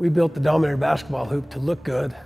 We built the Dominator basketball hoop to look good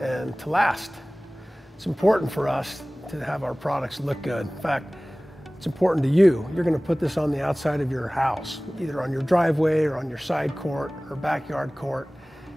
and to last. It's important for us to have our products look good. In fact, it's important to you. You're going to put this on the outside of your house, either on your driveway or on your side court or backyard court,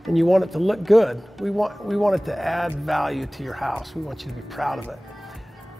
and you want it to look good. We want, we want it to add value to your house. We want you to be proud of it.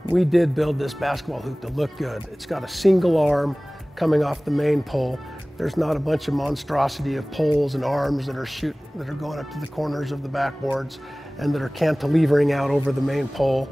We did build this basketball hoop to look good. It's got a single arm coming off the main pole. There's not a bunch of monstrosity of poles and arms that are shoot that are going up to the corners of the backboards and that are cantilevering out over the main pole.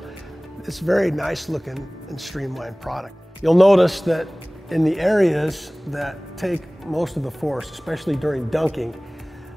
It's very nice looking and streamlined product. You'll notice that in the areas that take most of the force, especially during dunking,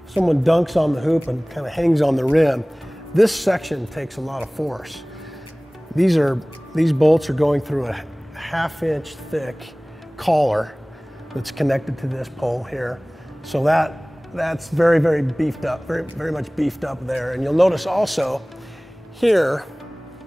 someone dunks on the hoop and kind of hangs on the rim, this section takes a lot of force. These are these bolts are going through a half inch thick collar that's connected to this pole here. So that that's very, very beefed up, very, very much beefed up there. And you'll notice also here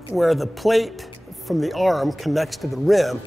where the plate from the arm connects to the rim,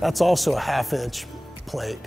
that's also a half inch plate.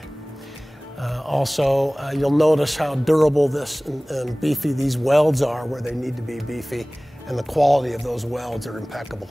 Uh, also, uh, you'll notice how durable this and, and beefy these welds are where they need to be beefy, and the quality of those welds are impeccable.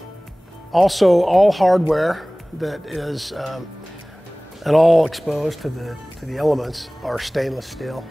Also, all hardware that is um, at all exposed to the, to the elements are stainless steel.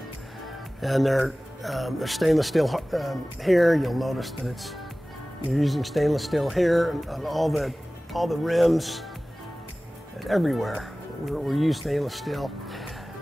And they're, um, they're stainless steel um, here. You'll notice that it's, you're using stainless steel here and on all the, all the rims and everywhere. We're, we use stainless steel.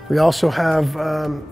We also have um,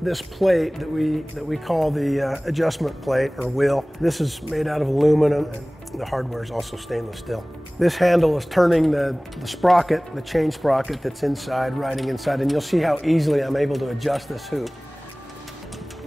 this plate that we, that we call the uh, adjustment plate or wheel. This is made out of aluminum and the hardware is also stainless steel. This handle is turning the, the sprocket, the chain sprocket that's inside, riding inside, and you'll see how easily I'm able to adjust this hoop.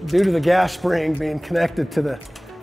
Due to the gas spring being connected to the,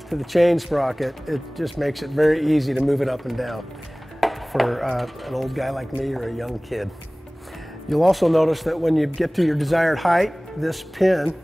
to the chain sprocket, it just makes it very easy to move it up and down for uh, an old guy like me or a young kid. You'll also notice that when you get to your desired height, this pin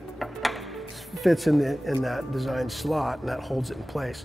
fits in, the, in that design slot and that holds it in place.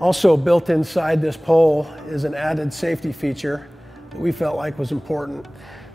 Also built inside this pole is an added safety feature that we felt like was important.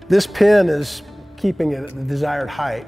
This pin is keeping it at the desired height.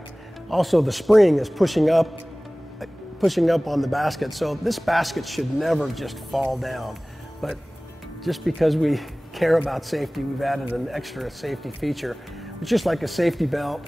Also the spring is pushing up, pushing up on the basket. So this basket should never just fall down. But just because we care about safety, we've added an extra safety feature. It's just like a safety belt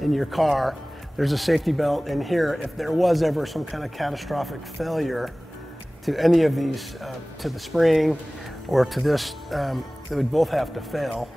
in your car. There's a safety belt in here. If there was ever some kind of catastrophic failure, to any of these, uh, to the spring or to this, um, they would both have to fail.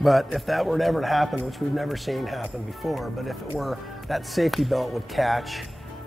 But if that were to ever to happen, which we've never seen happen before, but if it were, that safety belt would catch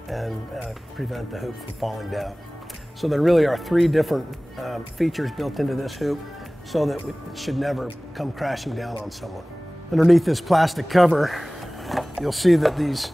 and uh, prevent the hoop from falling down. So there really are three different um, features built into this hoop so that it should never come crashing down on someone. Underneath this plastic cover, you'll see that these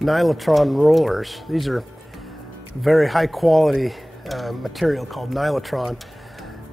Nylatron rollers, these are very high quality uh, material called Nylatron.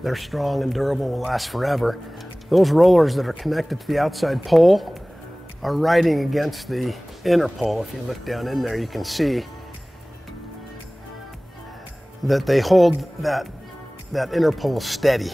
They're strong and durable, will last forever. Those rollers that are connected to the outside pole are riding against the inner pole. If you look down in there, you can see that they hold that, that inner pole steady.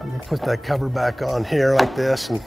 I'm gonna put that cover back on here like this and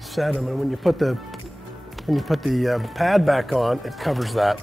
set them. And when you put the, when you put the uh, pad back on, it covers that.